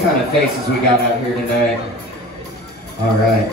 kind of faces we got out here today. All right.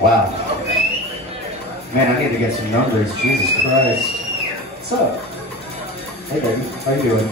Wow. Man, I need to get some numbers. Jesus Christ. What's up? Hey, baby. How you doing?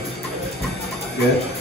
Good.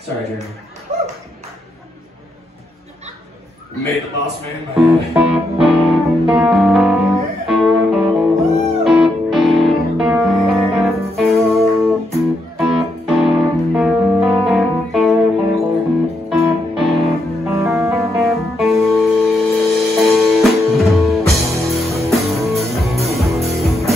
Sorry, Jeremy. Made the boss man mad.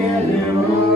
One